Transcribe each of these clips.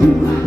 you.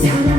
сяде.